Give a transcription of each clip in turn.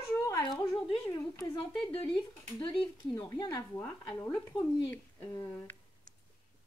Bonjour, alors aujourd'hui je vais vous présenter deux livres, deux livres qui n'ont rien à voir. Alors le premier, euh,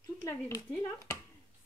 Toute la vérité là,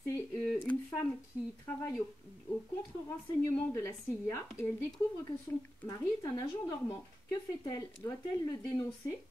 c'est euh, une femme qui travaille au, contre-renseignement de la CIA et elle découvre que son mari est un agent dormant. Que fait-elle? Doit-elle le dénoncer?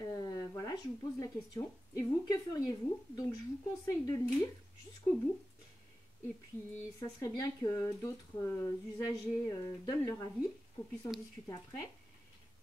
Euh, Voilà, je vous pose la question. Et vous, que feriez-vous? Donc je vous conseille de le lire. Et puis, ça serait bien que d'autres euh, usagers euh, donnent leur avis, qu'on puisse en discuter après.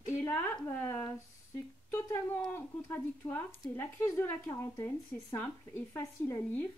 Et là, bah, c'est totalement contradictoire. C'est la crise de la quarantaine. C'est simple et facile à lire.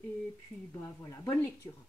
Et puis, bah voilà, bonne lecture.